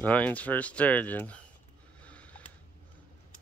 Ryan's a sturgeon.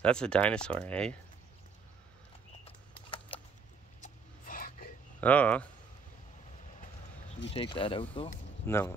That's a dinosaur, eh? Fuck. Oh, Should we take that out though? no.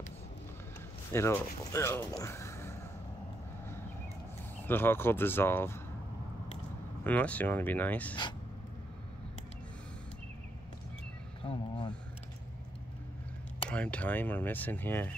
It'll, it'll, the hook will dissolve. Unless you want to be nice. Come on. Prime time we're missing here.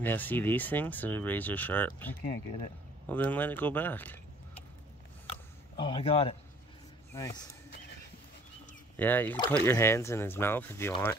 Yeah, see these things? They're razor sharp. I can't get it. Well, then let it go back. Oh, I got it. Nice. Yeah, you can put your hands in his mouth if you want.